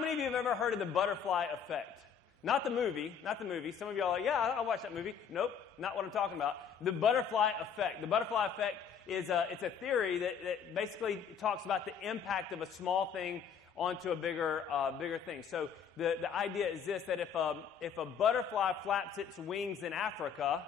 How many of you have ever heard of the butterfly effect? Not the movie, not the movie. Some of y'all are like, yeah, I'll watch that movie. Nope, not what I'm talking about. The butterfly effect. The butterfly effect is a, it's a theory that, that basically talks about the impact of a small thing onto a bigger, uh, bigger thing. So the, the idea is this, that if a, if a butterfly flaps its wings in Africa,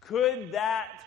could that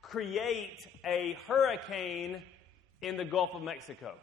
create a hurricane in the Gulf of Mexico?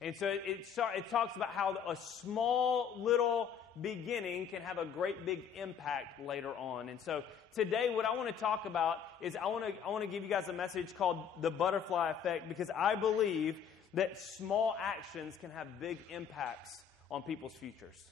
And so it, it talks about how a small little beginning can have a great big impact later on. And so today, what I want to talk about is I want to, I want to give you guys a message called the butterfly effect because I believe that small actions can have big impacts on people's futures.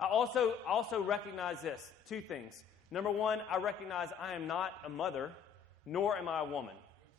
I also, also recognize this two things. Number one, I recognize I am not a mother, nor am I a woman.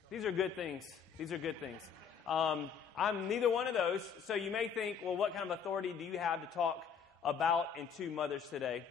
These are good things. These are good things. Um, I'm neither one of those. So you may think, well, what kind of authority do you have to talk about and to mothers today.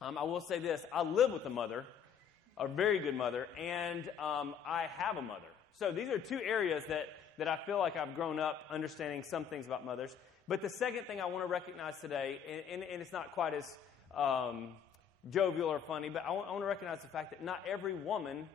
Um, I will say this I live with a mother, a very good mother, and um, I have a mother. So these are two areas that, that I feel like I've grown up understanding some things about mothers. But the second thing I want to recognize today, and, and, and it's not quite as um, jovial or funny, but I want, I want, to recognize the fact that not every woman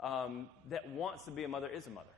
um, that wants to be a mother is a mother.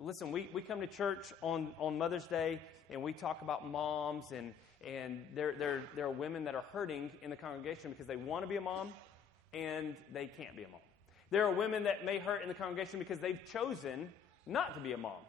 Listen, we, we come to church on, on Mother's Day and we talk about moms and, and there, there, there are women that are hurting in the congregation because they want to be a mom and they can't be a mom. There are women that may hurt in the congregation because they've chosen not to be a mom,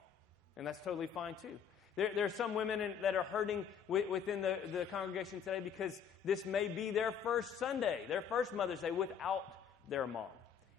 and that's totally fine too. There, there are some women in, that are hurting within the, the congregation today because this may be their first Sunday, their first Mother's Day without their mom.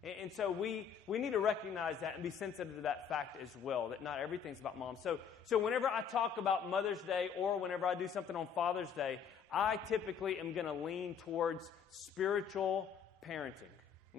And so we, we need to recognize that and be sensitive to that fact as well, that not everything's about mom. So, so whenever I talk about Mother's Day or whenever I do something on Father's Day, I typically am going to lean towards spiritual parenting.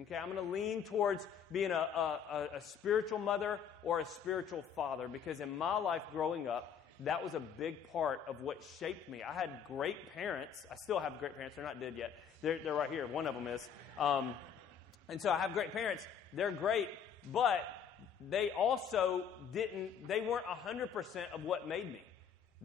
Okay, I'm going to lean towards being a, a, a spiritual mother or a spiritual father because in my life growing up, that was a big part of what shaped me. I had great parents. I still have great parents. They're not dead yet. They're, they're right here. One of them is. Um, and so I have great parents. They're great, but they also didn't, they weren't 100% of what made me.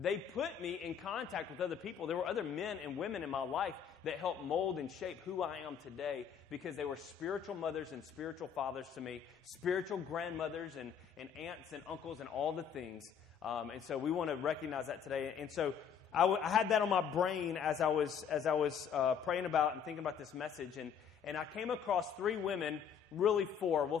They put me in contact with other people. There were other men and women in my life that helped mold and shape who I am today because they were spiritual mothers and spiritual fathers to me, spiritual grandmothers and, and aunts and uncles and all the things. Um, and so we want to recognize that today. And so I, w- I had that on my brain as I was, as I was uh, praying about and thinking about this message. And, and I came across three women, really four. We'll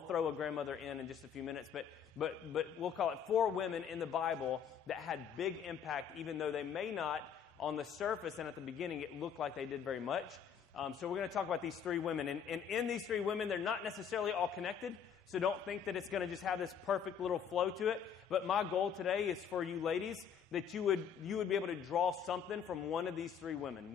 throw a grandmother in in just a few minutes, but, but, but we'll call it four women in the Bible that had big impact, even though they may not, on the surface and at the beginning, it looked like they did very much. Um, so we're going to talk about these three women. And, and in these three women, they're not necessarily all connected. So don't think that it's going to just have this perfect little flow to it. But my goal today is for you ladies that you would, you would be able to draw something from one of these three women.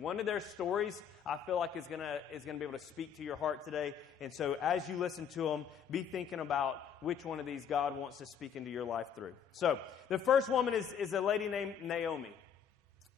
One of their stories, I feel like, is going to is gonna be able to speak to your heart today. And so as you listen to them, be thinking about which one of these God wants to speak into your life through. So the first woman is, is a lady named Naomi.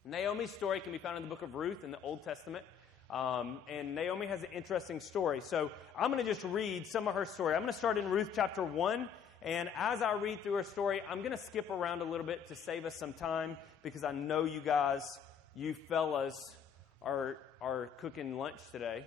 Naomi's story can be found in the book of Ruth in the Old Testament. Um, and Naomi has an interesting story. So I'm going to just read some of her story. I'm going to start in Ruth chapter 1 and as I read through her story, I'm going to skip around a little bit to save us some time because I know you guys, you fellas, are, are cooking lunch today,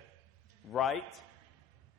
right?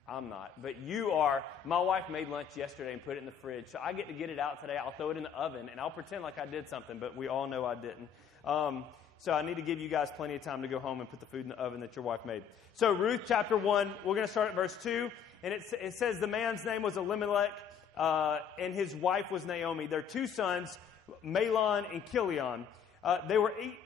I'm not. But you are. My wife made lunch yesterday and put it in the fridge. So I get to get it out today. I'll throw it in the oven and I'll pretend like I did something, but we all know I didn't. Um, so I need to give you guys plenty of time to go home and put the food in the oven that your wife made. So, Ruth chapter 1, we're going to start at verse 2. And it, it says the man's name was Elimelech uh, and his wife was Naomi. Their two sons, Mahlon and Chilion. Uh, they were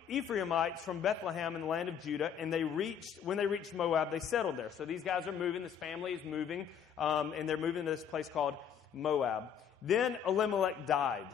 Ephraimites from Bethlehem in the land of Judah, and they reached when they reached Moab, they settled there. So these guys are moving. This family is moving, um, and they're moving to this place called Moab. Then Elimelech died,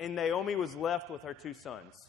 and Naomi was left with her two sons.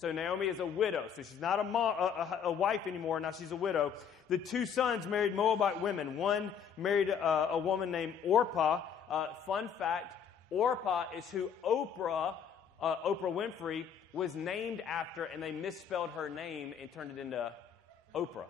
So Naomi is a widow, so she's not a, a, a wife anymore. Now she's a widow. The two sons married Moabite women. One married a woman named Orpah, uh, fun fact Orpah is who Oprah, uh, Oprah Winfrey, was named after, and they misspelled her name and turned it into Oprah.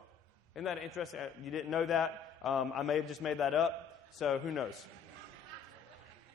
Isn't that interesting? Uh, you didn't know that? Um, I may have just made that up, so who knows?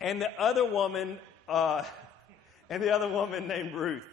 And the other woman, uh, and the other woman named Ruth.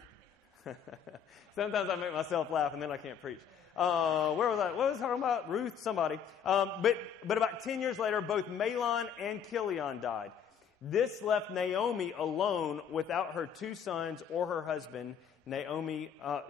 Sometimes I make myself laugh and then I can't preach. Uh, where was I? What was I talking about? Ruth, somebody. Um, but, but about 10 years later, both Mahlon and Chilion died. This left Naomi alone without her two sons or her husband. Naomi uh,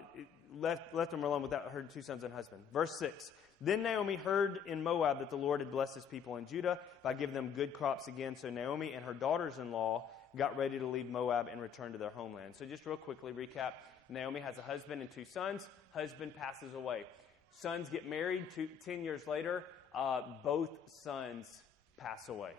left, left them alone without her two sons and husband. Verse 6. Then Naomi heard in Moab that the Lord had blessed his people in Judah by giving them good crops again. So Naomi and her daughters in law got ready to leave Moab and return to their homeland. So, just real quickly recap Naomi has a husband and two sons. Husband passes away. Sons get married. Two, ten years later, uh, both sons pass away.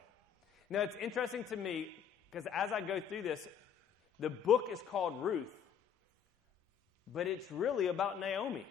Now, it's interesting to me because as I go through this, the book is called Ruth, but it's really about Naomi.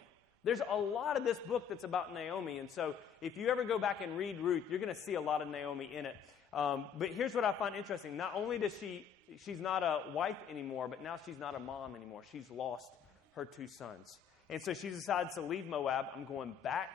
There's a lot of this book that's about Naomi. And so if you ever go back and read Ruth, you're going to see a lot of Naomi in it. Um, but here's what I find interesting. Not only does she, she's not a wife anymore, but now she's not a mom anymore. She's lost her two sons. And so she decides to leave Moab. I'm going back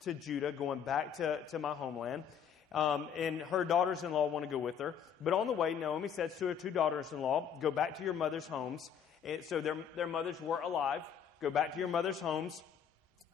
to Judah, going back to, to my homeland. Um, and her daughters in law want to go with her. But on the way, Naomi says to her two daughters in law, Go back to your mother's homes. And so their, their mothers were alive. Go back to your mother's homes.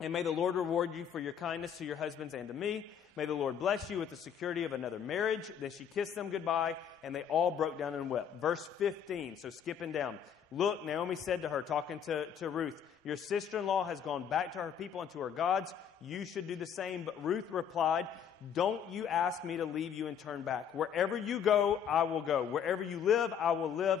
And may the Lord reward you for your kindness to your husbands and to me. May the Lord bless you with the security of another marriage. Then she kissed them goodbye, and they all broke down and wept. Verse 15, so skipping down. Look, Naomi said to her, talking to, to Ruth, Your sister in law has gone back to her people and to her gods. You should do the same. But Ruth replied, don't you ask me to leave you and turn back. Wherever you go, I will go. Wherever you live, I will live.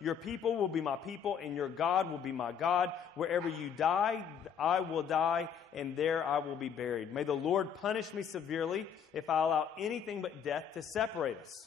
Your people will be my people, and your God will be my God. Wherever you die, I will die, and there I will be buried. May the Lord punish me severely if I allow anything but death to separate us.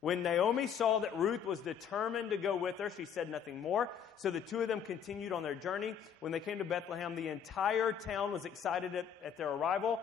When Naomi saw that Ruth was determined to go with her, she said nothing more. So the two of them continued on their journey. When they came to Bethlehem, the entire town was excited at, at their arrival.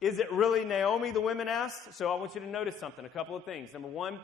Is it really Naomi, the women asked? So I want you to notice something, a couple of things. Number one,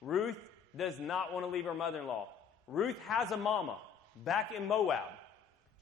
Ruth does not want to leave her mother in law. Ruth has a mama back in Moab.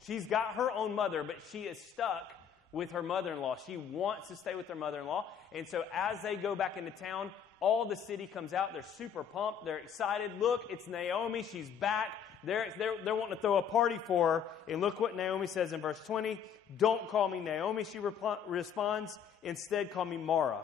She's got her own mother, but she is stuck with her mother in law. She wants to stay with her mother in law. And so as they go back into town, all the city comes out. They're super pumped. They're excited. Look, it's Naomi. She's back. They're, they're, they're wanting to throw a party for her. And look what Naomi says in verse 20. Don't call me Naomi, she rep- responds. Instead, call me Mara.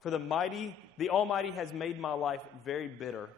For the mighty, the Almighty has made my life very bitter.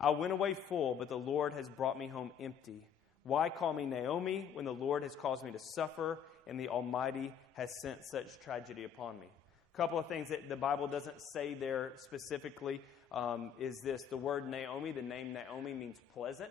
I went away full, but the Lord has brought me home empty. Why call me Naomi when the Lord has caused me to suffer and the Almighty has sent such tragedy upon me? Couple of things that the Bible doesn't say there specifically um, is this the word Naomi, the name Naomi means pleasant,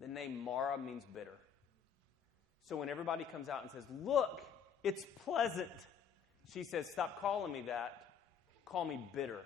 the name Mara means bitter. So when everybody comes out and says, Look, it's pleasant, she says, Stop calling me that. Call me bitter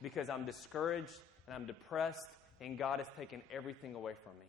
because I'm discouraged and I'm depressed and God has taken everything away from me.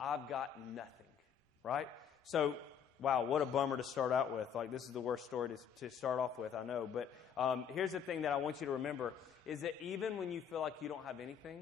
I've got nothing, right? So, wow, what a bummer to start out with. Like, this is the worst story to, to start off with, I know. But um, here's the thing that I want you to remember is that even when you feel like you don't have anything,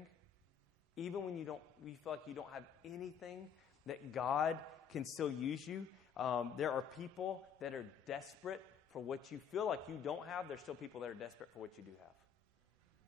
even when you don't you feel like you don't have anything, that God can still use you. Um, there are people that are desperate for what you feel like you don't have. There's still people that are desperate for what you do have.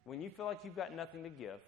When you feel like you've got nothing to give,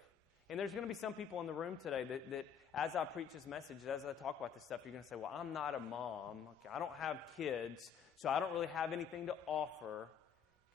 and there's going to be some people in the room today that, that as I preach this message, as I talk about this stuff, you're going to say, Well, I'm not a mom. Okay, I don't have kids, so I don't really have anything to offer.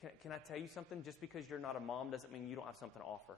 Can, can I tell you something? Just because you're not a mom doesn't mean you don't have something to offer.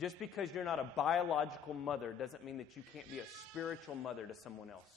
Just because you're not a biological mother doesn't mean that you can't be a spiritual mother to someone else.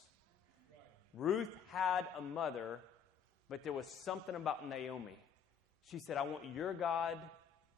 Ruth had a mother, but there was something about Naomi. She said, I want your God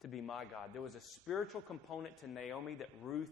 to be my God. There was a spiritual component to Naomi that Ruth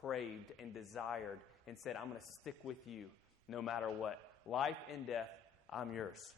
craved and desired and said, I'm going to stick with you no matter what. Life and death, I'm yours.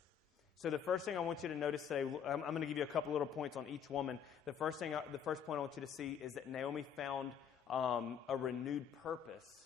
So the first thing I want you to notice today, I'm, going to give you a couple little points on each woman. The first thing, the first point I want you to see is that Naomi found um, a renewed purpose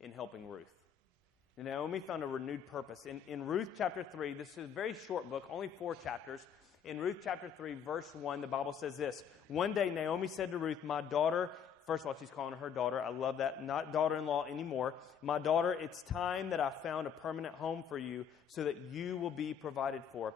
in helping Ruth. Naomi found a renewed purpose. In, in Ruth chapter 3, this is a very short book, only four chapters. In Ruth chapter 3, verse 1, the Bible says this One day Naomi said to Ruth, My daughter, first of all, she's calling her daughter. I love that. Not daughter in law anymore. My daughter, it's time that I found a permanent home for you so that you will be provided for.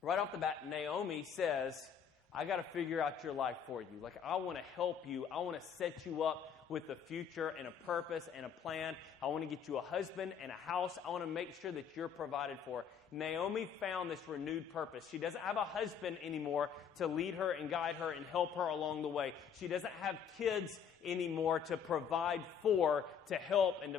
Right off the bat, Naomi says, I got to figure out your life for you. Like, I want to help you. I want to set you up with a future and a purpose and a plan. I want to get you a husband and a house. I want to make sure that you're provided for. Naomi found this renewed purpose. She doesn't have a husband anymore to lead her and guide her and help her along the way. She doesn't have kids anymore to provide for, to help, and to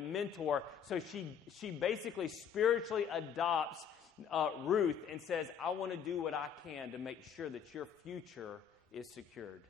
mentor. So she, she basically spiritually adopts uh, Ruth and says, I want to do what I can to make sure that your future is secured.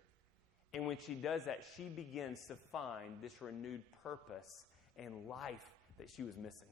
And when she does that, she begins to find this renewed purpose and life that she was missing.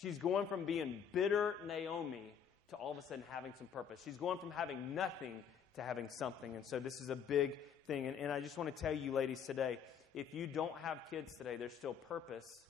She's going from being bitter Naomi to all of a sudden having some purpose. She's going from having nothing to having something. And so this is a big thing. And, and I just want to tell you, ladies, today, if you don't have kids today, there's still purpose.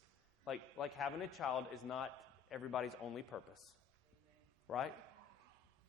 Like, like having a child is not everybody's only purpose, right?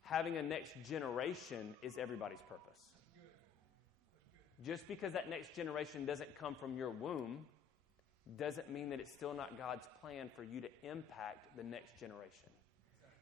Having a next generation is everybody's purpose. Just because that next generation doesn't come from your womb doesn't mean that it's still not God's plan for you to impact the next generation.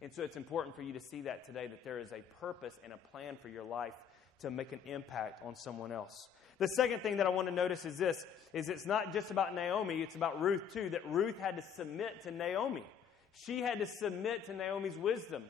And so it's important for you to see that today that there is a purpose and a plan for your life to make an impact on someone else. The second thing that I want to notice is this is it's not just about Naomi, it's about Ruth too, that Ruth had to submit to Naomi. She had to submit to Naomi's wisdom.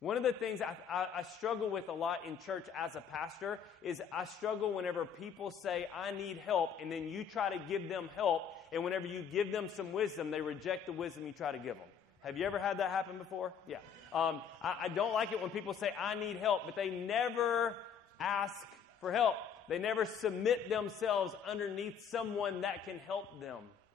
One of the things I, I, I, struggle with a lot in church as a pastor is I struggle whenever people say, I need help, and then you try to give them help, and whenever you give them some wisdom, they reject the wisdom you try to give them. Have you ever had that happen before? Yeah. Um, I, I don't like it when people say, I need help, but they never ask for help. They never submit themselves underneath someone that can help them.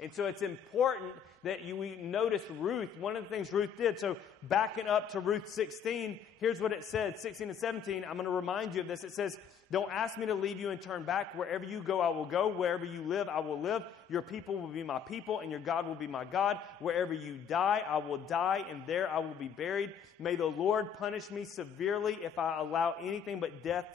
And so it's important that you, we notice Ruth, one of the things Ruth did. So backing up to Ruth 16, here's what it said 16 and 17. I'm going to remind you of this. It says, Don't ask me to leave you and turn back. Wherever you go, I will go. Wherever you live, I will live. Your people will be my people, and your God will be my God. Wherever you die, I will die, and there I will be buried. May the Lord punish me severely if I allow anything but death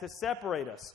to separate us.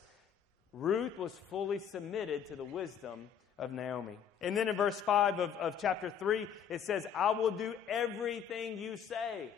Ruth was fully submitted to the wisdom of Naomi. And then in verse 5 of, of chapter 3, it says, I will do everything you say.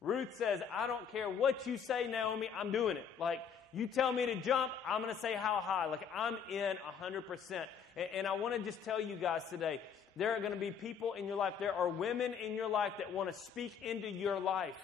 Ruth says, I don't care what you say, Naomi, I'm doing it. Like, you tell me to jump, I'm going to say how high. Like, I'm in 100%. And, and I want to just tell you guys today there are going to be people in your life, there are women in your life that want to speak into your life.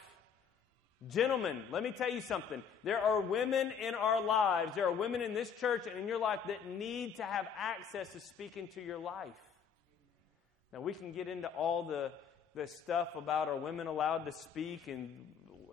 Gentlemen, let me tell you something. There are women in our lives, there are women in this church and in your life that need to have access to speak into your life. Now, we can get into all the, the stuff about are women allowed to speak and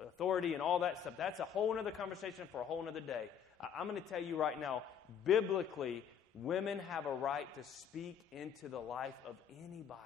authority and all that stuff. That's a whole other conversation for a whole other day. I'm going to tell you right now, biblically, women have a right to speak into the life of anybody.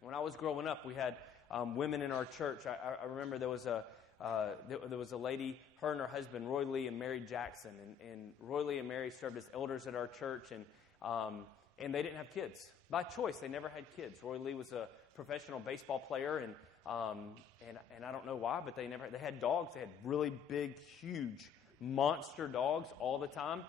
When I was growing up, we had um, women in our church. I, I remember there was a uh, there, there, was a lady, her and her husband, Roy Lee and Mary Jackson, and, and Roy Lee and Mary served as elders at our church, and um, and they didn't have kids by choice. They never had kids. Roy Lee was a professional baseball player, and um, and and I don't know why, but they never they had dogs. They had really big, huge, monster dogs all the time.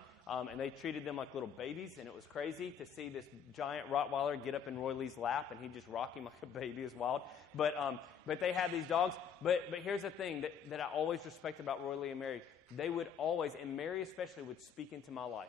Um, and they treated them like little babies, and it was crazy to see this giant Rottweiler get up in Roy Lee's lap, and he just rock him like a baby. It was wild. But, um, but they had these dogs. But, but here's the thing that, that I always respect about Roy Lee and Mary. They would always, and Mary especially, would speak into my life.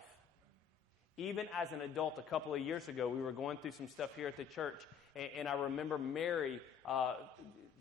Even as an adult, a couple of years ago, we were going through some stuff here at the church, and, and I remember Mary uh,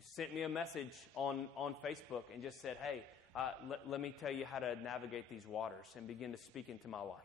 sent me a message on, on Facebook and just said, Hey, uh, let, let me tell you how to navigate these waters and begin to speak into my life.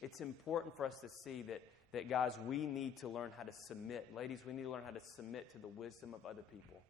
It's important for us to see that, that, guys, we need to learn how to submit. Ladies, we need to learn how to submit to the wisdom of other people,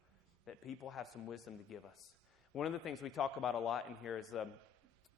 that people have some wisdom to give us. One of the things we talk about a lot in here is um,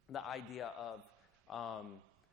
the idea of um,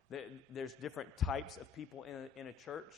the, there's different types of people in a, in a church.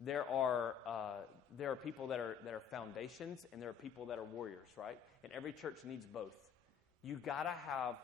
There are, uh, there are people that are, that are foundations, and there are people that are warriors, right? And every church needs both. You got to have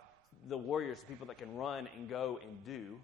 the warriors, people that can run and go and do.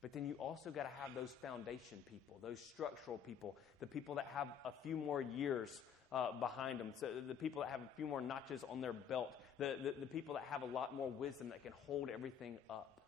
But then you also got to have those foundation people, those structural people, the people that have a few more years uh, behind them, so the people that have a few more notches on their belt, the, the, the people that have a lot more wisdom that can hold everything up.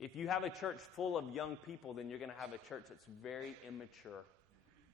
If you have a church full of young people, then you're going to have a church that's very immature.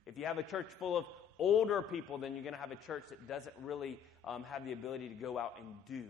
If you have a church full of older people, then you're going to have a church that doesn't really um, have the ability to go out and do.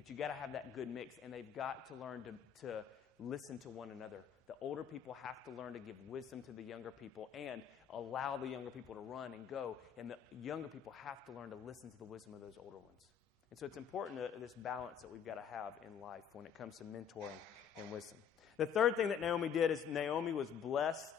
But you got to have that good mix, and they've got to learn to, to listen to one another. The older people have to learn to give wisdom to the younger people and allow the younger people to run and go. And the younger people have to learn to listen to the wisdom of those older ones. And so it's important to, this balance that we've got to have in life when it comes to mentoring and wisdom. The third thing that Naomi did is Naomi was blessed,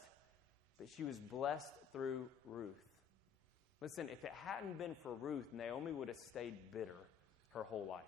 but she was blessed through Ruth. Listen, if it hadn't been for Ruth, Naomi would have stayed bitter her whole life.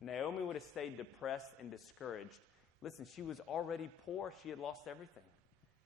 Naomi would have stayed depressed and discouraged. Listen, she was already poor, she had lost everything.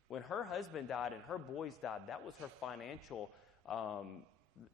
When her husband died and her boys died, that was her financial um,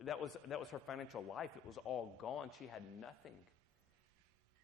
that was, that was her financial life. It was all gone. She had nothing.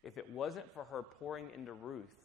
If it wasn't for her pouring into Ruth,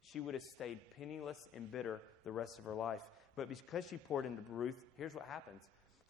she would have stayed penniless and bitter the rest of her life. But because she poured into Ruth, here's what happens.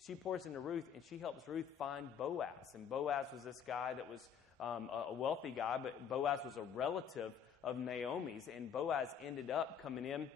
She pours into Ruth and she helps Ruth find Boaz. And Boaz was this guy that was um, a wealthy guy, but Boaz was a relative of Naomi's. And Boaz ended up coming in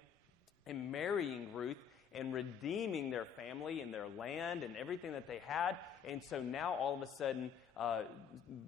and marrying Ruth and redeeming their family and their land and everything that they had. And so now all of a sudden, uh,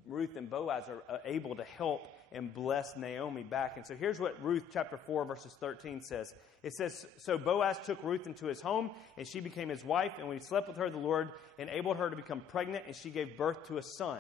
Ruth and Boaz are uh, able to help and bless Naomi back. And so here's what Ruth chapter 4, verses 13 says. It says, So Boaz took Ruth into his home, and she became his wife. And when he slept with her, the Lord enabled her to become pregnant, and she gave birth to a son.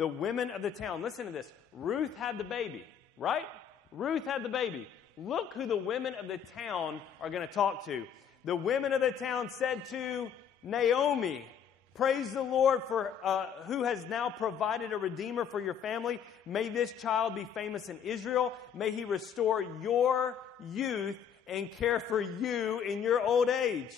The women of the town, listen to this Ruth had the baby, right? Ruth had the baby. Look who the women of the town are going to talk to the women of the town said to Naomi, Praise the Lord for uh, who has now provided a redeemer for your family. May this child be famous in Israel. May he restore your youth and care for you in your old age.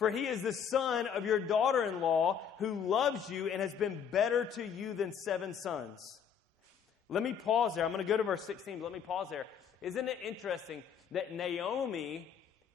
For he is the son of your daughter in law who loves you and has been better to you than seven sons. Let me pause there. I'm going to go to verse 16, but let me pause there. Isn't it interesting that Naomi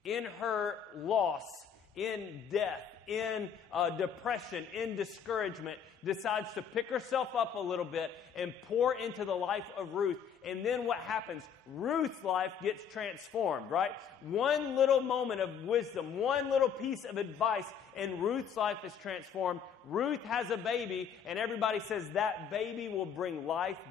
in her loss, in death, in uh, depression, in discouragement, decides to pick herself up a little bit and pour into the life of Ruth. And then what happens? Ruth's life gets transformed, right? One little moment of wisdom, one little piece of advice, and Ruth's life is transformed. Ruth has a baby, and everybody says that baby will bring life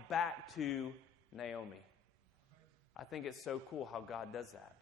back to Naomi. I think it's so cool how God does that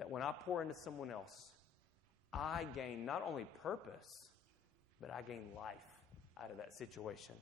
that when I pour into someone else, I gain not only purpose, but I gain life out of that situation.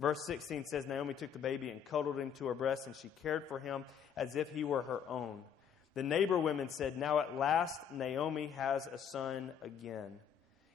Verse 16 says Naomi took the baby and cuddled him to her breast, and she cared for him as if he were her own. The neighbor women said, Now at last Naomi has a son again.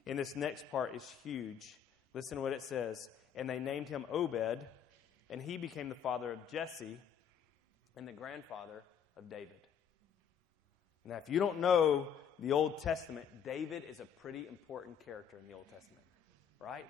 And this next part is huge. Listen to what it says. And they named him Obed, and he became the father of Jesse and the grandfather of David. Now, if you don't know the Old Testament, David is a pretty important character in the Old Testament, right?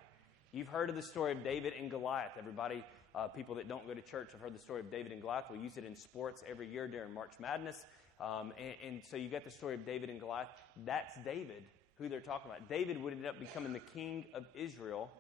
You've heard of the story of David and Goliath. Everybody, uh, people that don't go to church have heard the story of David and Goliath. We use it in sports every year during March Madness. Um, and, and, so you get the story of David and Goliath. That's David, who they're talking about. David would end up becoming the king of Israel.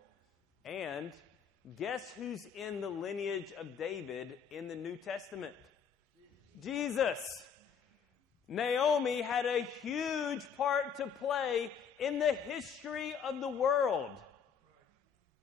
And guess who's in the lineage of David in the New Testament? Jesus. Naomi had a huge part to play in the history of the world.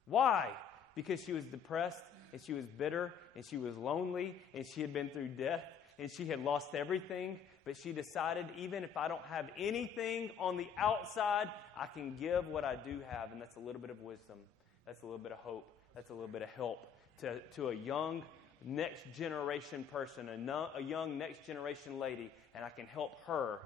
Why? Because she was depressed and she was bitter and she was lonely and she had been through death and she had lost everything. But she decided, even if I don't have anything on the outside, I can give what I do have. And that's a little bit of wisdom. That's a little bit of hope. That's a little bit of help to, to a young next generation person, a, a young next generation lady, and I can help her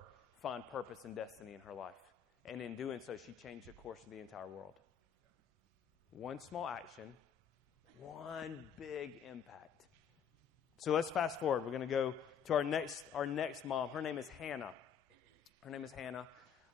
find purpose and destiny in her life. And in doing so, she changed the course of the entire world. One small action, one big impact. So let's fast forward. We're going to go to our next, our next mom. Her name is Hannah. Her name is Hannah.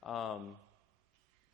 Um,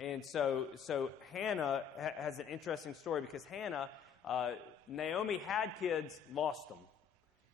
and so, so Hannah ha- has an interesting story because Hannah uh, Naomi had kids, lost them.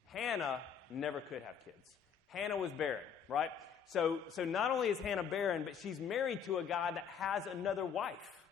Hannah never could have kids. Hannah was barren, right? So, so not only is Hannah barren, but she's married to a guy that has another wife.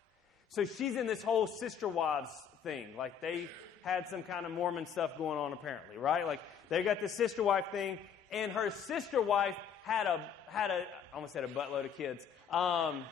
So she's in this whole sister wives thing. Like they had some kind of Mormon stuff going on, apparently, right? Like they got this sister wife thing, and her sister wife had a had a I almost said a buttload of kids. Um,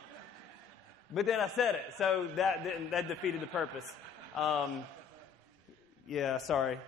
but then I said it, so that that defeated the purpose. Um, yeah, sorry.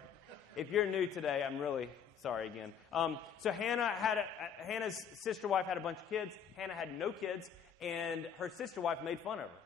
If you're new today, I'm really Sorry again. Um, so Hannah had a, Hannah's sister wife had a bunch of kids. Hannah had no kids, and her sister wife made fun of her.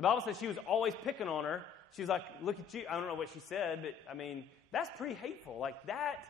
The Bible says she was always picking on her. She was like, "Look at you." I don't know what she said, but I mean, that's pretty hateful. Like that.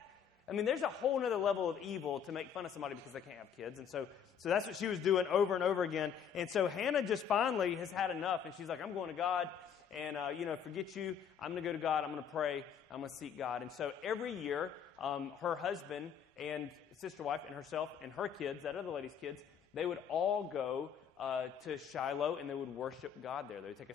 I mean, there's a whole other level of evil to make fun of somebody because they can't have kids, and so so that's what she was doing over and over again. And so Hannah just finally has had enough, and she's like, "I'm going to God." and uh, you know, forget you. I'm going to go to God. I'm going to pray. I'm going to seek God. And so every year, um, her husband and sister wife and herself and her kids, that other lady's kids, they would all go uh, to Shiloh and they would worship God there. They would take a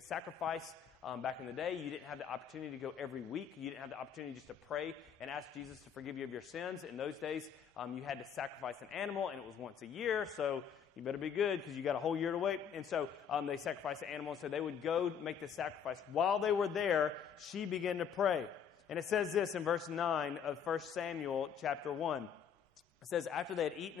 sacrifice. Um, back in the day, you didn't have the opportunity to go every week. You didn't have the opportunity just to pray and ask Jesus to forgive you of your sins. In those days, um, you had to sacrifice an animal, and it was once a year. So you better be good because you got a whole year to wait. And so um, they sacrificed the animal. And so they would go make the sacrifice. While they were there, she began to pray. And it says this in verse 9 of 1 Samuel chapter 1. It says, After they had eaten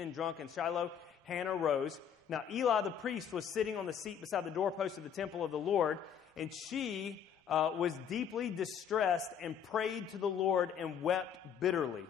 and drunk in Shiloh, Hannah rose. Now Eli the priest was sitting on the seat beside the doorpost of the temple of the Lord, and she uh, was deeply distressed and prayed to the Lord and wept bitterly.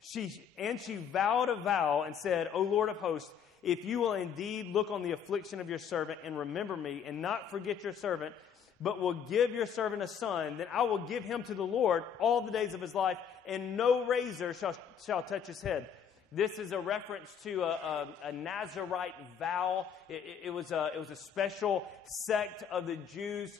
She, and she vowed a vow and said, O Lord of hosts, if you will indeed look on the affliction of your servant and remember me and not forget your servant, but will give your servant a son, then I will give him to the Lord all the days of his life, and no razor shall, shall touch his head. This is a reference to a, a, a Nazarite vow. It, it, was a, it was a special sect of the Jews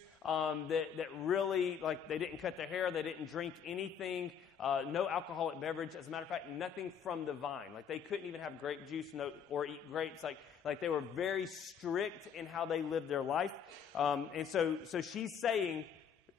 um, that, that really, like, they didn't cut their hair, they didn't drink anything uh, no alcoholic beverage. As a matter of fact, nothing from the vine. Like they couldn't even have grape juice no, or eat grapes. Like, like they were very strict in how they lived their life. Um, and so, so she's saying,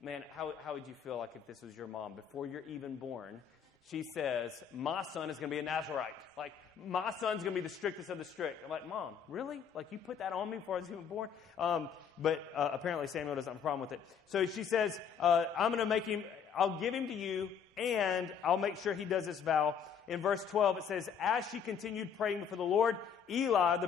man, how, how would you feel like if this was your mom before you're even born? She says, my son is going to be a Nazarite. Like, my son's going to be the strictest of the strict. I'm like, Mom, really? Like, you put that on me before I was even born? Um, but uh, apparently, Samuel doesn't have a problem with it. So she says, uh, I'm going to make him, I'll give him to you and I'll make sure he does this vow. In verse 12, it says, As she continued praying before the Lord, Eli, the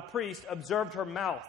priest, observed her mouth.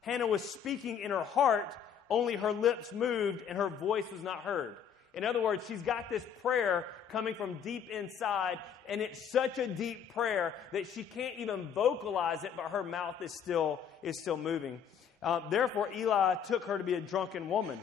Hannah was speaking in her heart, only her lips moved and her voice was not heard. In other words, she's got this prayer coming from deep inside, and it's such a deep prayer that she can't even vocalize it, but her mouth is still, is still moving. Uh, therefore, Eli took her to be a drunken woman.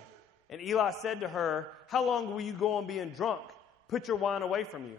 And Eli said to her, How long will you go on being drunk? Put your wine away from you.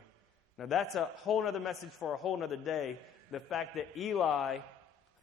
Now, that's a whole other message for a whole other day. The fact that Eli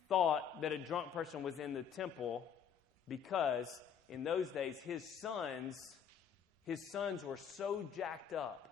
thought that a drunk person was in the temple because in those days his sons his sons were so jacked up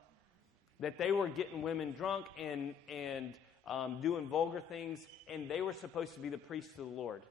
that they were getting women drunk and and um, doing vulgar things and they were supposed to be the priests of the lord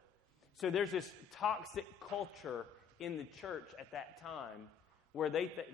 so there's this toxic culture in the church at that time where they th-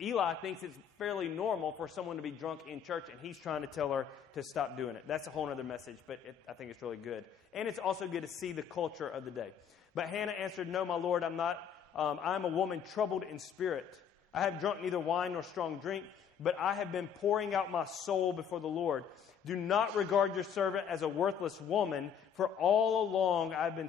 Eli thinks it's fairly normal for someone to be drunk in church, and he's trying to tell her to stop doing it. That's a whole other message, but it, I think it's really good. And it's also good to see the culture of the day. But Hannah answered, No, my Lord, I'm not. Um, I'm a woman troubled in spirit. I have drunk neither wine nor strong drink, but I have been pouring out my soul before the Lord. Do not regard your servant as a worthless woman, for all along I've been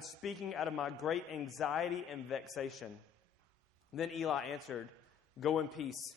speaking out of my great anxiety and vexation. Then Eli answered, Go in peace,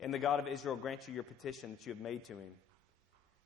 and the God of Israel grant you your petition that you have made to him.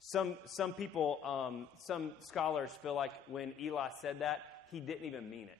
Some, some people, um, some scholars feel like when Eli said that, he didn't even mean it.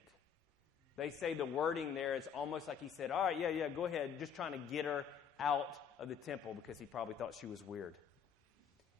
They say the wording there is almost like he said, All right, yeah, yeah, go ahead, just trying to get her out of the temple because he probably thought she was weird.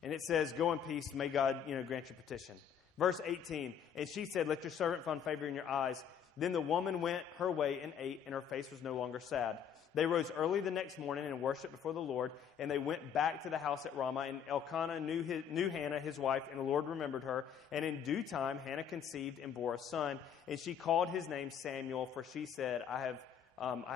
And it says, Go in peace, may God you know, grant your petition. Verse 18, and she said, Let your servant find favor in your eyes. Then the woman went her way and ate, and her face was no longer sad. They rose early the next morning and worshiped before the Lord, and they went back to the house at Ramah. And Elkanah knew, his, knew Hannah, his wife, and the Lord remembered her. And in due time, Hannah conceived and bore a son, and she called his name Samuel, for she said, I have, um, I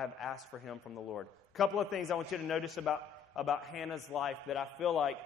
have asked for him from the Lord. A couple of things I want you to notice about, about Hannah's life that I feel like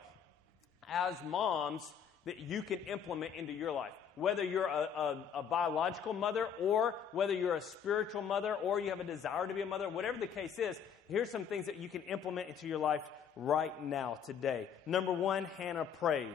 as moms that you can implement into your life whether you're a, a, a, biological mother or whether you're a spiritual mother or you have a desire to be a mother, whatever the case is, here's some things that you can implement into your life right now, today. Number one, Hannah prayed.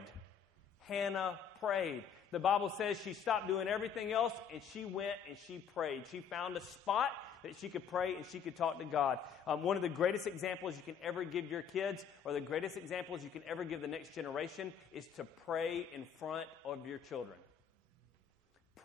Hannah prayed. The Bible says she stopped doing everything else and she went and she prayed. She found a spot that she could pray and she could talk to God. Um, one of the greatest examples you can ever give your kids, or the greatest examples you can ever give the next generation, is to pray in front of your children.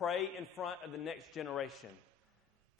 Pray in front of the next generation.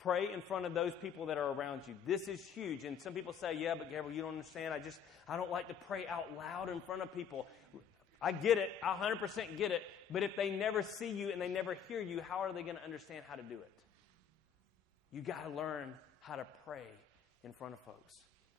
Pray in front of those people that are around you. This is huge. And some people say, yeah, but Gabriel, you don't understand. I just, I don't like to pray out loud in front of people. I get it. I 100% get it. But if they never see you and they never hear you, how are they going to understand how to do it? You got to learn how to pray in front of folks.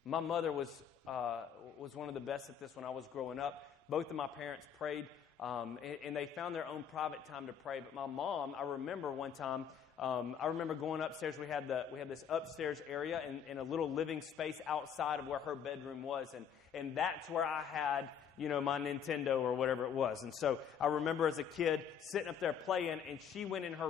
My mother was, uh, was one of the best at this when I was growing up. Both of my parents prayed, um, and, and, they found their own private time to pray. But my mom, I remember one time, um, I remember going upstairs. We had, the, we had this upstairs area and, and a little living space outside of where her bedroom was. And, and that's where I had you know, my Nintendo or whatever it was. And so I remember as a kid sitting up there playing, and she went in her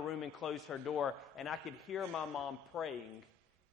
room and closed her door, and I could hear my mom praying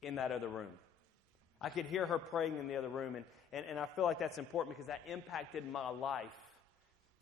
in that other room. I could hear her praying in the other room, and, and, and I feel like that's important because that impacted my life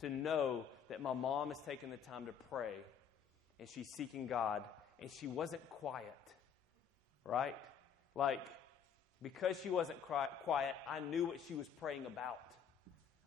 to know that my mom is taking the time to pray and she's seeking God, and she wasn't quiet, right? Like, because she wasn't quiet, I knew what she was praying about.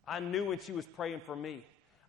I knew when she was praying for me.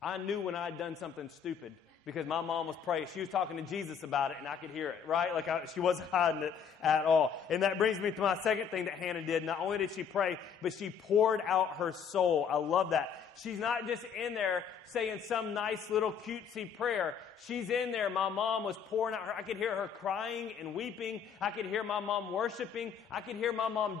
I knew when I'd done something stupid because my mom was praying. She was talking to Jesus about it, and I could hear it, right? Like I, she wasn't hiding it at all. And that brings me to my second thing that Hannah did. Not only did she pray, but she poured out her soul. I love that. She's not just in there saying some nice little cutesy prayer. She's in there. My mom was pouring out her. I could hear her crying and weeping. I could hear my mom worshiping. I could hear my mom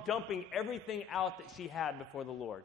dumping everything out that she had before the Lord.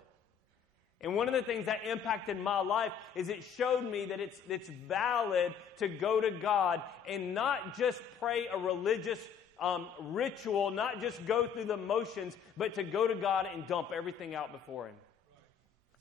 And one of the things that impacted my life is it showed me that it's, it's valid to go to God and not just pray a religious um, ritual, not just go through the motions, but to go to God and dump everything out before Him.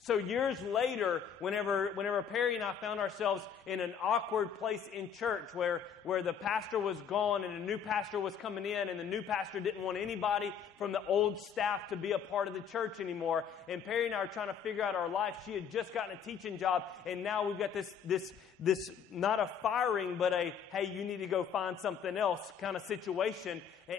So years later, whenever, whenever Perry and I found ourselves in an awkward place in church where, where the pastor was gone and a new pastor was coming in and the new pastor didn't want anybody from the old staff to be a part of the church anymore, and Perry and I are trying to figure out our life. She had just gotten a teaching job, and now we've got this, this, this not a firing, but a, hey, you need to go find something else kind of situation. And,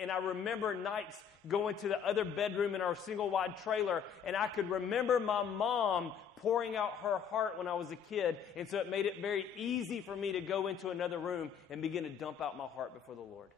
and I remember nights going to the other bedroom in our single wide trailer, and I could remember my mom pouring out her heart when I was a kid, and so it made it very easy for me to go into another room and begin to dump out my heart before the Lord.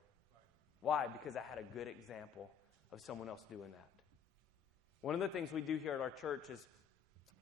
Why? Because I had a good example of someone else doing that. One of the things we do here at our church is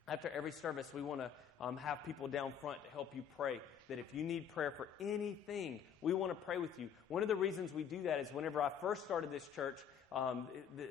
after every service, we want to um, have people down front to help you pray. That if you need prayer for anything, we want to pray with you. One of the reasons we do that is whenever I first started this church, um, the,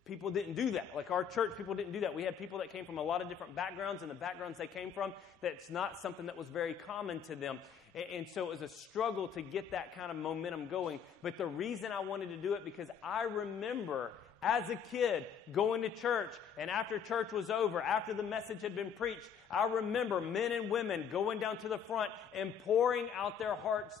people didn't do that. Like our church, people didn't do that. We had people that came from a lot of different backgrounds, and the backgrounds they came from, that's not something that was very common to them. And, and so it was a struggle to get that kind of momentum going. But the reason I wanted to do it because I remember as a kid going to church, and after church was over, after the message had been preached, I remember men and women going down to the front and pouring out their hearts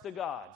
to God.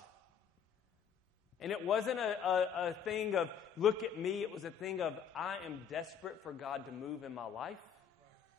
And it wasn't a, a, a, thing of, look at me. It was a thing of, I am desperate for God to move in my life,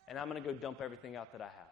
and I'm going to go dump everything out that I have.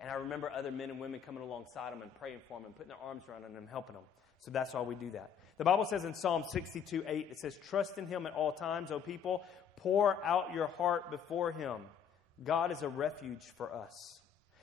And I remember other men and women coming alongside them and praying for them and putting their arms around them and helping them. So that's why we do that. The Bible says in Psalm 62 8, it says, Trust in him at all times, O people. Pour out your heart before him. God is a refuge for us.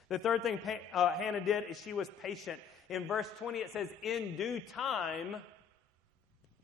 The third thing uh, Hannah did is she was patient. In verse 20, it says, In due time,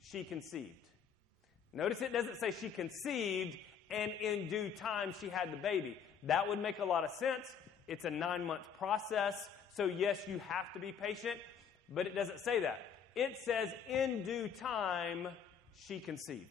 she conceived. Notice it doesn't say she conceived and in due time she had the baby. That would make a lot of sense. It's a nine month process. So, yes, you have to be patient, but it doesn't say that. It says, in due time she conceived.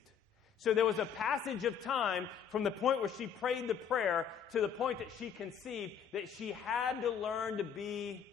So there was a passage of time from the point where she prayed the prayer to the point that she conceived that she had to learn to be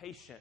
patient.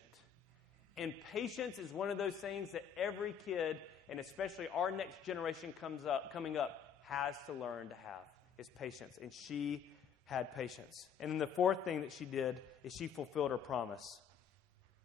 And patience is one of those things that every kid and especially our next generation comes up, coming up has to learn to have is patience. And she had patience. And then the fourth thing that she did is she fulfilled her promise.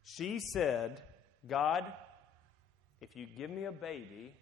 She said, God, if you give me a baby,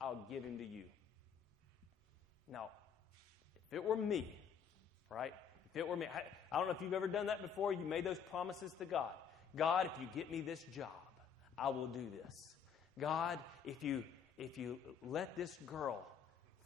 I'll give him to you. Now, if it were me, right? If it were me, I, I don't know if you've ever done that before. You made those promises to God. God, if you get me this job, I will do this. God, if you if you let this girl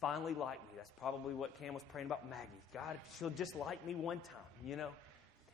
finally like me, that's probably what Cam was praying about Maggie. God, if she'll just like me one time, you know?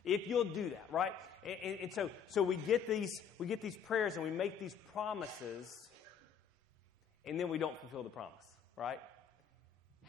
If you'll do that, right? And, and, and so, so we get these we get these prayers and we make these promises, and then we don't fulfill the promise, right?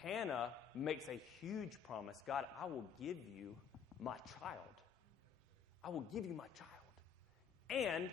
Hannah makes a huge promise God, I will give you my child. I will give you my child. And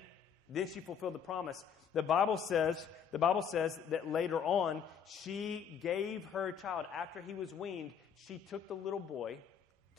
then she fulfilled the promise. The Bible says, the Bible says that later on, she gave her child, after he was weaned, she took the little boy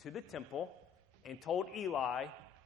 to the temple and told Eli,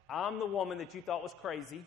I'm the woman that you thought was crazy,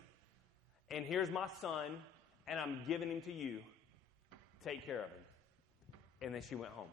and here's my son, and I'm giving him to you. Take care of him. And then she went home.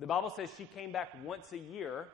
The Bible says she came back once a year.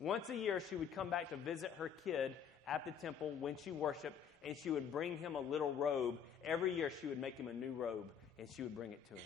Once a year, she would come back to visit her kid at the temple when she worshiped, and she would bring him a little robe. Every year, she would make him a new robe, and she would bring it to him.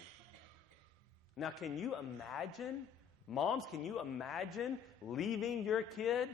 Now, can you imagine? Moms, can you imagine leaving your kid?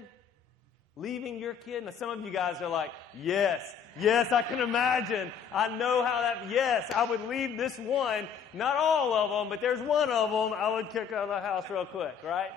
Leaving your kid? Now, some of you guys are like, yes, yes, I can imagine. I know how that, yes, I would leave this one, not all of them, but there's one of them I would kick out of the house real quick, right?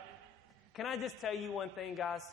Can I just tell you one thing, guys?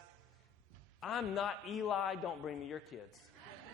I'm not Eli, don't bring me your kids,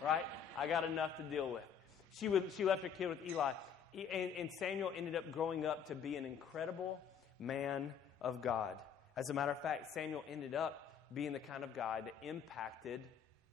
right? I got enough to deal with. She, would, she left her kid with Eli, and, and Samuel ended up growing up to be an incredible man of God. As a matter of fact, Samuel ended up being the kind of guy that impacted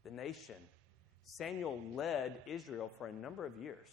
the nation. Samuel led Israel for a number of years.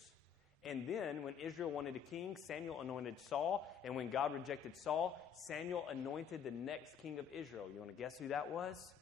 And then, when Israel wanted a king, Samuel anointed Saul. And when God rejected Saul, Samuel anointed the next king of Israel. You want to guess who that was?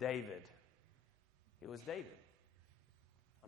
David. It was David.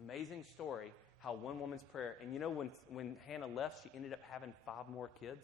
Amazing story how one woman's prayer, and you know, when, when Hannah left, she ended up having five more kids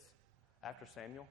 after Samuel.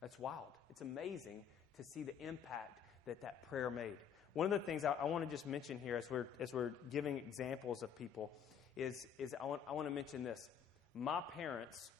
That's wild. It's amazing to see the impact that that prayer made. One of the things I, I want to just mention here as we're, as we're giving examples of people is, is I, want, I want to mention this. My parents,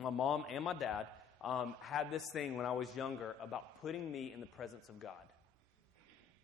my mom and my dad, um, had this thing when I was younger about putting me in the presence of God.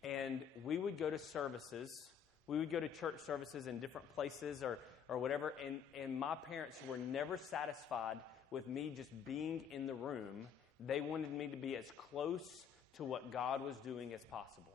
And we would go to services, we would go to church services in different places or, or whatever, and, and my parents were never satisfied with me just being in the room. They wanted me to be as close to what God was doing as possible.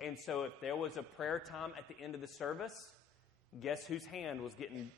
And so if there was a prayer time at the end of the service, guess whose hand was getting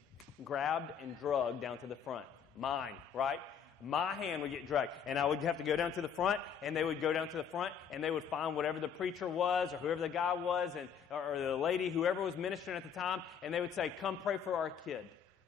grabbed and drugged down to the front? Mine, right? My hand would get dragged. And I would have to go down to the front, and they would go down to the front, and they would find whatever the preacher was, or whoever the guy was, and, or the lady, whoever was ministering at the time, and they would say, Come pray for our kid.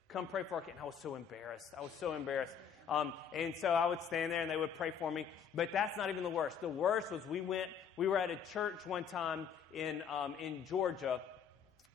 Come pray for our kid. And I was so embarrassed. I was so embarrassed. Um, and so I would stand there and they would pray for me. But that's not even the worst. The worst was we went, we were at a church one time in, um, in Georgia.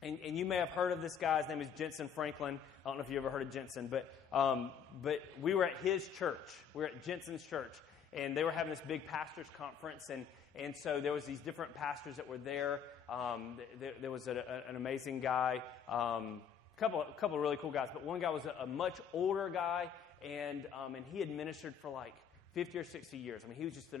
And, and, you may have heard of this guy. His name is Jentezen Franklin. I don't know if you ever heard of Jentezen, but, um, but we were at his church. We were at Jentezen's church. And they were having this big pastors' conference. And, and so there was these different pastors that were there. Um, there, there, was a, a, an amazing guy. Um, a couple, a couple of really cool guys, but one guy was a, a much older guy, and, um, and he had ministered for like 50 or 60 years. I mean, he was just a, a,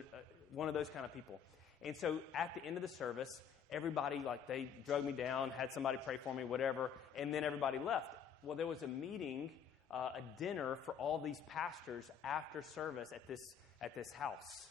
one of those kind of people. And so at the end of the service, everybody, like, they drug me down, had somebody pray for me, whatever, and then everybody left. Well, there was a meeting, uh, a dinner for all these pastors after service at this, at this house.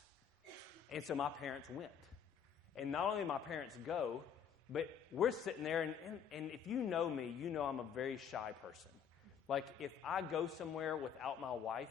And so my parents went. And not only did my parents go, but we're sitting there, and, and, and if you know me, you know I'm a very shy person. Like, if I go somewhere without my wife,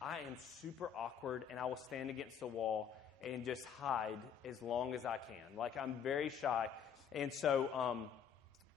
I am super awkward and I will stand against the wall and just hide as long as I can. Like, I'm very shy. And so, um,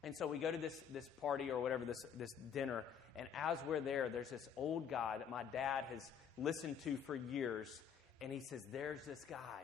and so we go to this, this party or whatever, this, this dinner, and as we're there, there's this old guy that my dad has listened to for years, and he says, There's this guy.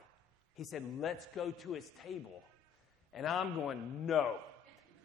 He said, Let's go to his table. And I'm going, No,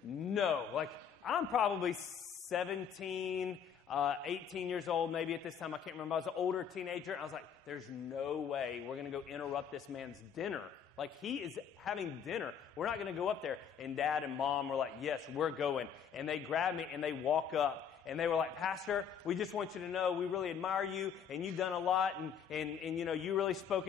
no. Like, I'm probably 17, uh, 18 years old, maybe at this time. I can't remember. I was an older teenager. I was like, there's no way we're going to go interrupt this man's dinner. Like, he is having dinner. We're not going to go up there. And dad and mom were like, yes, we're going. And they grab me and they walk up and they were like, Pastor, we just want you to know we really admire you and you've done a lot and, and, and you know, you really spoke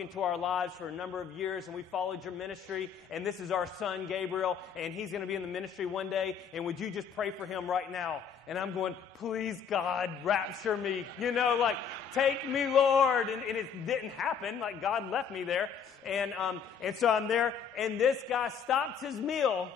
into our lives for a number of years and we followed your ministry and this is our son Gabriel and he's going to be in the ministry one day and would you just pray for him right now? and I'm going, please, God, rapture me. You know, like, take me, Lord. And, and it didn't happen. Like, God left me there. And, um, and so I'm there, and this guy stops his meal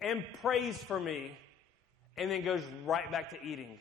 and prays for me, and then goes right back to eating.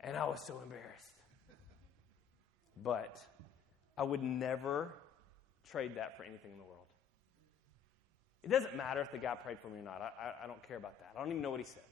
And I was so embarrassed. But I would never trade that for anything in the world. It doesn't matter if the guy prayed for me or not. I, I, I don't care about that. I don't even know what he said.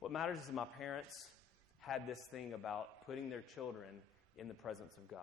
What matters is my parents had this thing about putting their children in the presence of God.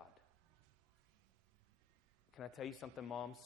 Can I tell you something, moms?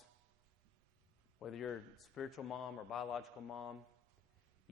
Whether you're a spiritual mom or biological mom,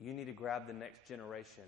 you need to grab the next generation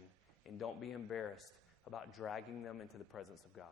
and don't be embarrassed about dragging them into the presence of God.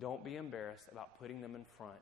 Don't be embarrassed about putting them in front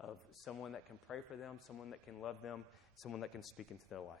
of someone that can pray for them, someone that can love them, someone that can speak into their life.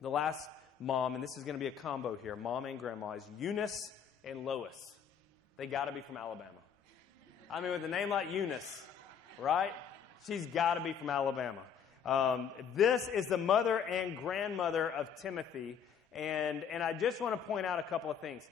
The last mom, and this is going to be a combo here mom and grandma, is Eunice and Lois. They got to be from Alabama. I mean, with a name like Eunice, right? She's got to be from Alabama. Um, this is the mother and grandmother of Timothy. And, and I just want to point out a couple of things.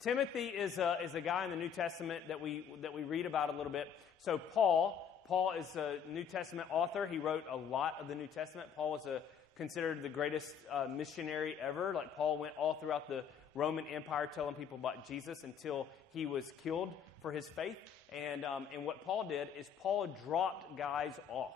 Timothy is a, is a guy in the New Testament that we, that we read about a little bit. So, Paul, Paul is a New Testament author. He wrote a lot of the New Testament. Paul was a, considered the greatest uh, missionary ever. Like, Paul went all throughout the Roman Empire telling people about Jesus until he was killed for his faith. And, um, and what Paul did is Paul dropped guys off.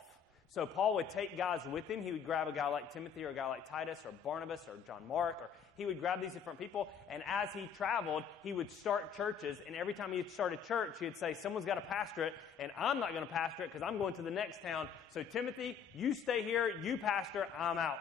So Paul would take guys with him. He would grab a guy like Timothy or a guy like Titus or Barnabas or John Mark or he would grab these different people. And as he traveled, he would start churches. And every time he'd start a church, he'd say, Someone's got to pastor it, and I'm not going to pastor it because I'm going to the next town. So Timothy, you stay here, you pastor, I'm out.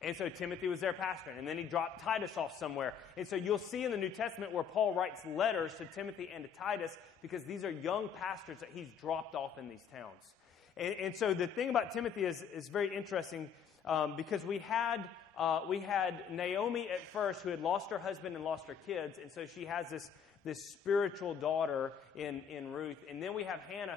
And so Timothy was their pastor. And then he dropped Titus off somewhere. And so you'll see in the New Testament where Paul writes letters to Timothy and to Titus because these are young pastors that he's dropped off in these towns. And, and so the thing about Timothy is, is very interesting um, because we had, uh, we had Naomi at first who had lost her husband and lost her kids. And so she has this, this spiritual daughter in, in Ruth. And then we have Hannah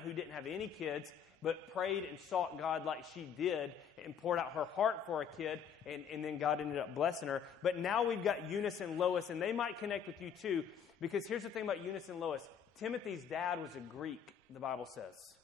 who didn't have any kids but prayed and sought God like she did and poured out her heart for a kid, and, and then God ended up blessing her. But now we've got Eunice and Lois, and they might connect with you too, because here's the thing about Eunice and Lois Timothy's dad was a Greek, the Bible says.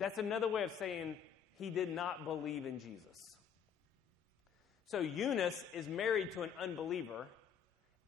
That's another way of saying he did not believe in Jesus. So Eunice is married to an unbeliever,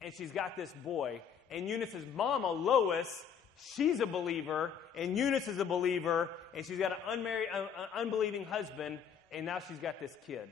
and she's got this boy. And Eunice's mama, Lois, she's a believer, and Eunice is a believer, and she's got an unmarried, uh, unbelieving husband, and now she's got this kid.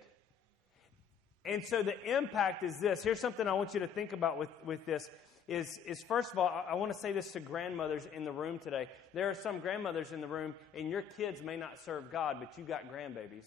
And so the impact is this. Here's something I want you to think about with, with this is, is first of all, I, I want to say this to grandmothers in the room today. There are some grandmothers in the room, and your kids may not serve God, but you got grandbabies.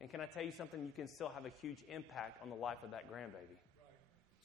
And can I tell you something? You can still have a huge impact on the life of that grandbaby.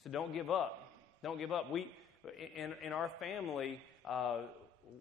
So don't give up. Don't give up. We, in, in our family, uh,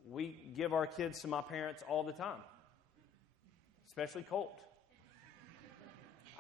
we give our kids to my parents all the time, especially Colt.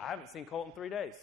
I haven't seen Colt in three days.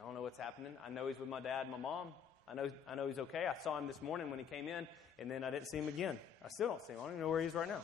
I don't know what's happening. I know he's with my dad and my mom. I know, I know he's okay. I saw him this morning when he came in, and then I didn't see him again. I still don't see him. I don't even know where he is right now.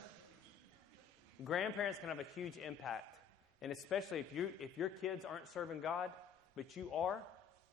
Grandparents can have a huge impact. And especially if, you, if your kids aren't serving God, but you are,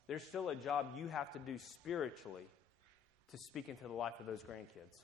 there's still a job you have to do spiritually to speak into the life of those grandkids.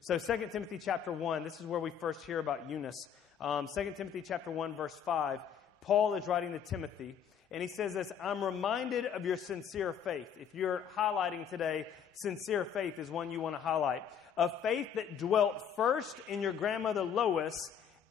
So 2 Timothy chapter 1, this is where we first hear about Eunice. Um, 2 Timothy chapter 1, verse 5, Paul is writing to Timothy. And he says this I'm reminded of your sincere faith. If you're highlighting today, sincere faith is one you want to highlight. A faith that dwelt first in your grandmother Lois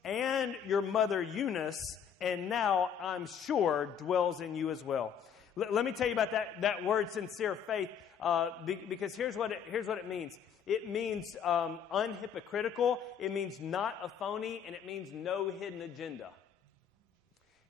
and your mother Eunice, and now I'm sure dwells in you as well. L- let me tell you about that, that word sincere faith, uh, be- because here's what, it, here's what it means it means um, unhypocritical, it means not a phony, and it means no hidden agenda.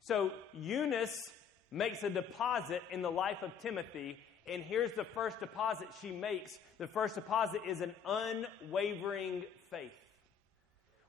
So Eunice makes a deposit in the life of Timothy. And here's the first deposit she makes. The first deposit is an unwavering faith.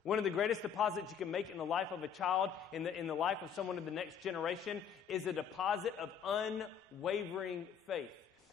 One of the greatest deposits you can make in the life of a child, in the, in the life of someone in the next generation, is a deposit of unwavering faith.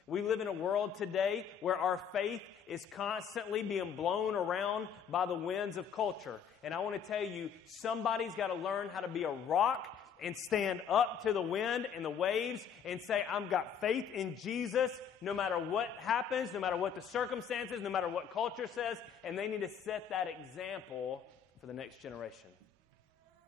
We live in a world today where our faith is constantly being blown around by the winds of culture. And I want to tell you, somebody's got to learn how to be a rock and stand up to the wind and the waves and say, I've got faith in Jesus no matter what happens, no matter what the circumstances, no matter what culture says, and they need to set that example for the next generation.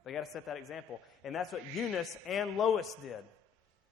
They got to set that example. And that's what Eunice and Lois did.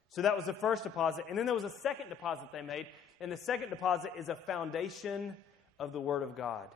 So that was the first deposit. And then there was a second deposit they made. And the second deposit is a foundation of the Word of God.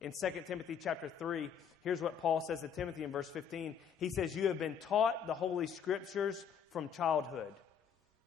In 2 Timothy chapter 3, here's what Paul says to Timothy in verse 15. He says, You have been taught the Holy Scriptures from childhood.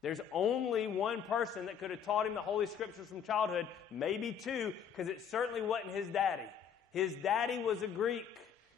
There's only one person that could have taught him the Holy Scriptures from childhood, maybe two, because it certainly wasn't his daddy. His daddy was a Greek.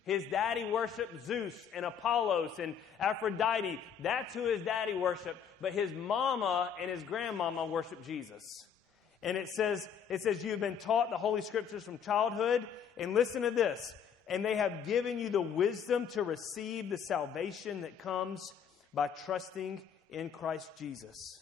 His daddy worshiped Zeus and Apollos and Aphrodite. That's who his daddy worshiped. But his mama and his grandmama worshiped Jesus. And it says, it says, You've been taught the Holy Scriptures from childhood. And listen to this. And they have given you the wisdom to receive the salvation that comes by trusting in Christ Jesus.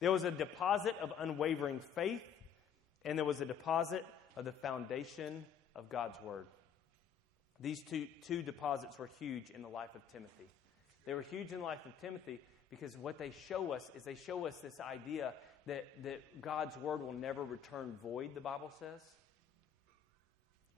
There was a deposit of unwavering faith, and there was a deposit of the foundation of God's Word. These two, two deposits were huge in the life of Timothy. They were huge in the life of Timothy because what they show us is they show us this idea that, that God's word will never return void, the Bible says.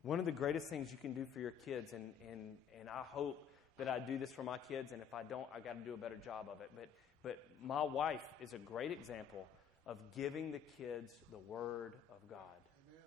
One of the greatest things you can do for your kids, and, and, and I hope that I do this for my kids, and if I don't, I got to do a better job of it. But, but my wife is a great example of giving the kids the Word of God. Amen.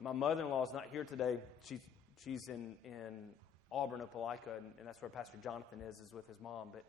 My mother in law is not here today. She's, she's in, in Auburn, Opelika, and, and that's where Pastor Jonathan is, is with his mom. But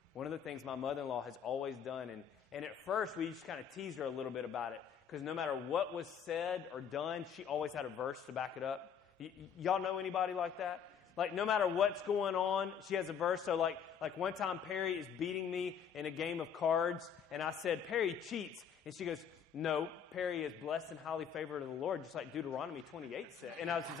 one of the things my mother in law has always done, and, and at first we just kind of teased her a little bit about it, because no matter what was said or done, she always had a verse to back it up. Y- y'all know anybody like that? Like no matter what's going on, she has a verse. So like like one time Perry is beating me in a game of cards, and I said Perry cheats, and she goes, No, Perry is blessed and highly favored of the Lord, just like Deuteronomy 28 said. And I was just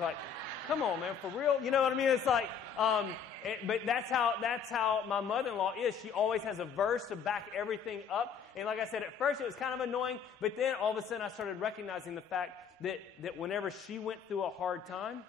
like, Come on, man, for real? You know what I mean? It's like, um, it, but that's how that's how my mother-in-law is. She always has a verse to back everything up. And like I said, at first it was kind of annoying, but then all of a sudden I started recognizing the fact that, that whenever she went through a hard time,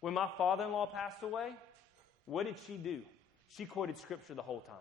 when my father in law passed away, what did she do? She quoted scripture the whole time.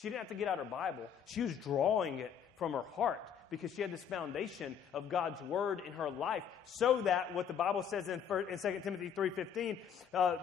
She didn't have to get out her Bible, she was drawing it from her heart because she had this foundation of God's word in her life so that what the Bible says in, in 2 Timothy 3.15, uh,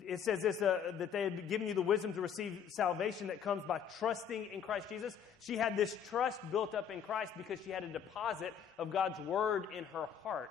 it says this, uh, that they had given you the wisdom to receive salvation that comes by trusting in Christ Jesus. She had this trust built up in Christ because she had a deposit of God's word in her heart.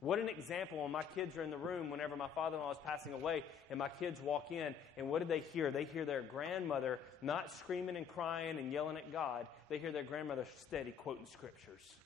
What an example when my kids are in the room whenever my father in law is passing away and my kids walk in, and what do they hear? They hear their grandmother not screaming and crying and yelling at God. They hear their grandmother steady quoting scriptures,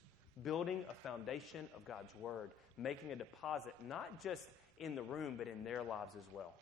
building a foundation of God's word, making a deposit not just in the room, but in their lives as well.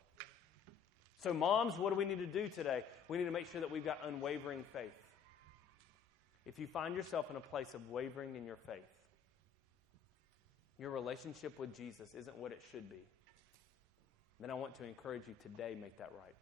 So, moms, what do we need to do today? We need to make sure that we've got unwavering faith. If you find yourself in a place of wavering in your faith, your relationship with Jesus isn't what it should be, then I want to encourage you today make that right.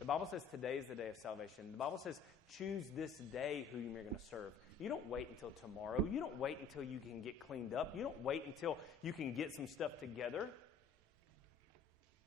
The Bible says today is the day of salvation. The Bible says choose this day who you're going to serve. You don't wait until tomorrow. You don't wait until you can get cleaned up. You don't wait until you can get some stuff together.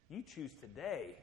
You choose today.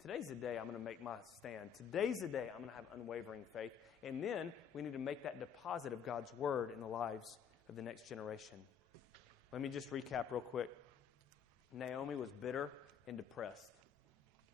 Today's the day I'm going to make my stand. Today's the day I'm going to have unwavering faith. And then we need to make that deposit of God's word in the lives of the next generation. Let me just recap real quick. Naomi was bitter and depressed,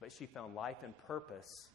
but she found life and purpose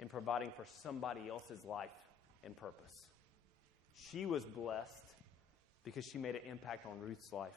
in providing for somebody else's life and purpose. She was blessed because she made an impact on Ruth's life.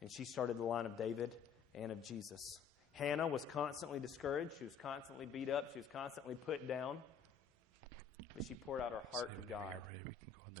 And she started the line of David and of Jesus. Hannah was constantly discouraged. She was constantly beat up. She was constantly put down. But she poured out her heart to God.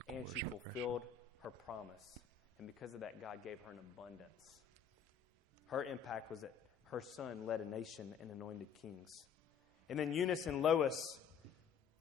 and she fulfilled her promise. And because of that, God gave her an abundance. Her impact was that her son led a nation and anointed kings. And then Eunice and Lois,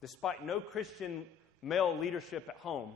despite no Christian male leadership at home,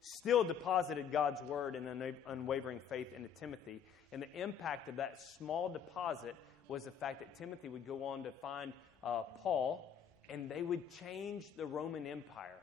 still deposited God's word and an unwavering faith into Timothy. And the impact of that small deposit was the fact that Timothy would go on to find uh, Paul, and they would change the Roman Empire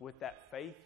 with that faith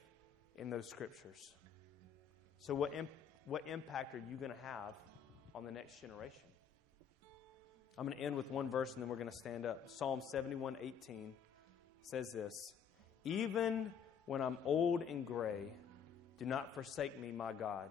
in those scriptures. So, what, imp- what impact are you going to have on the next generation? I'm going to end with one verse and then we're going to stand up. Psalm 71 18 says this Even when I'm old and gray, do not forsake me, my God,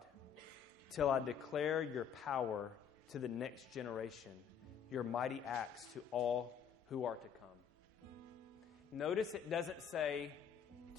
till I declare your power to the next generation, your mighty acts to all who are to come. Notice it doesn't say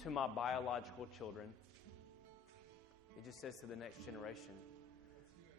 to my biological children, it just says to the next generation.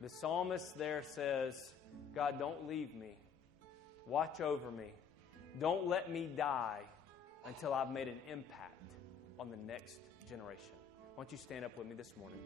The psalmist there says, God, don't leave me. Watch over me. Don't let me die until I've made an impact on the next generation. Why don't you stand up with me this morning?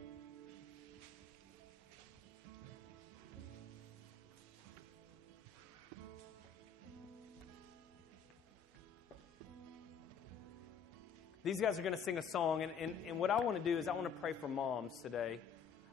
These guys are going to sing a song, and, and, and what I want to do is I want to pray for moms today.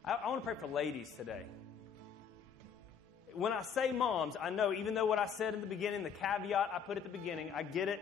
I, I want to pray for ladies today. When I say moms, I know even though what I said in the beginning, the caveat I put at the beginning, I get it,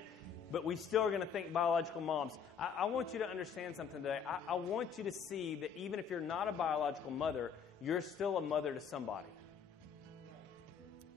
but we still are going to think biological moms. I, I want you to understand something today. I, I want you to see that even if you're not a biological mother, you're still a mother to somebody.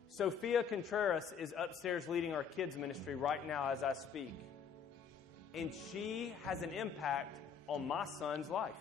Sophia Contreras is upstairs leading our kids' ministry right now as I speak and she has an impact on my son's life.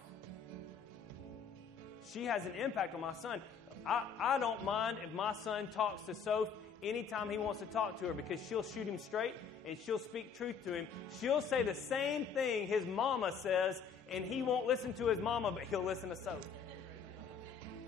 She has an impact on my son. I, I don't mind if my son talks to Soph anytime he wants to talk to her because she'll shoot him straight and she'll speak truth to him. She'll say the same thing his mama says, and he won't listen to his mama, but he'll listen to Soph.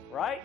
Right?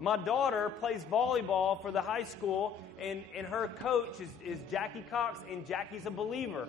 My daughter plays volleyball for the high school, and, and her coach is, is Jackie Cox, and Jackie's a believer.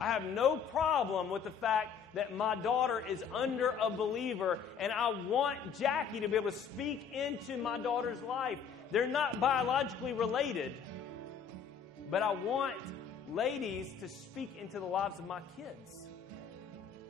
I have no problem with the fact that my daughter is under a believer, and I want Jackie to be able to speak into my daughter's life. They're not biologically related, but I want ladies to speak into the lives of my kids.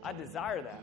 I desire that.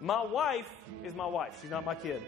My wife is my wife, she's not my kid.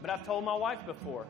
But I've told my wife before.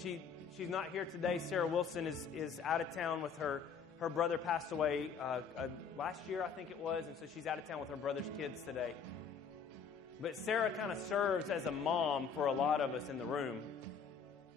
She, she's not here today. Sarah Wilson is, is out of town with her. Her brother passed away uh, uh, last year, I think it was, and so she's out of town with her brother's kids today. But Sarah kind of serves as a mom for a lot of us in the room.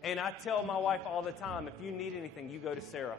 And I tell my wife all the time if you need anything, you go to Sarah.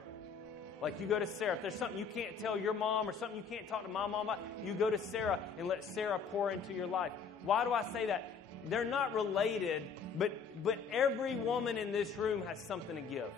Like you go to Sarah. If there's something you can't tell your mom or something you can't talk to my mom about, you go to Sarah and let Sarah pour into your life. Why do I say that? they're not related, but, but every woman in this room has something to give.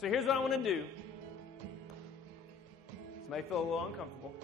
So here's what I want to do. This may feel a little uncomfortable.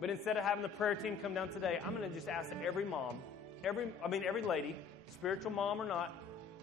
But instead of having the prayer team come down today, I'm going to just ask every mom, every I mean every lady, spiritual mom or not,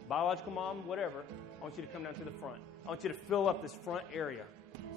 biological mom, whatever, I want you to come down to the front. I want you to fill up this front area.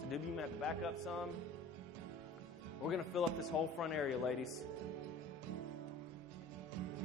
So W, you have to back up some. We're going to fill up this whole front area, ladies.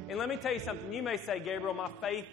And let me tell you something. You may say, Gabriel, my faith,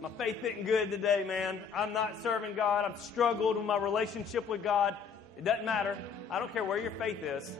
my faith isn't good today, man. I'm not serving God. I've struggled with my relationship with God. It doesn't matter. I don't care where your faith is.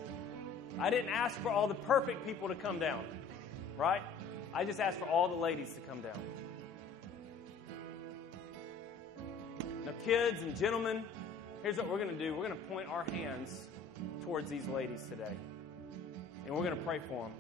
I didn't ask for all the perfect people to come down, right? I just asked for all the ladies to come down. Now, kids and gentlemen, here's what we're going to do we're going to point our hands towards these ladies today, and we're going to pray for them.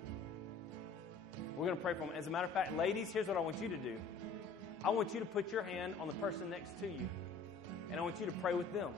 We're going to pray for them. As a matter of fact, ladies, here's what I want you to do I want you to put your hand on the person next to you, and I want you to pray with them.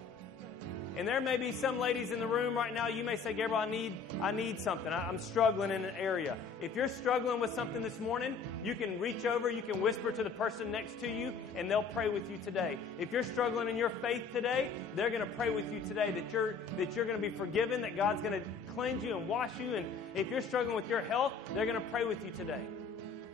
And there may be some ladies in the room right now. You may say, Gabriel, I need, I need something. I, am struggling in an area. If you're struggling with something this morning, you can reach over, you can whisper to the person next to you, and they'll pray with you today. If you're struggling in your faith today, they're going to pray with you today that you're, that you're going to be forgiven, that God's going to cleanse you and wash you. And if you're struggling with your health, they're going to pray with you today.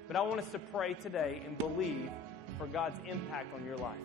But I want us to pray today and believe for God's impact on your life.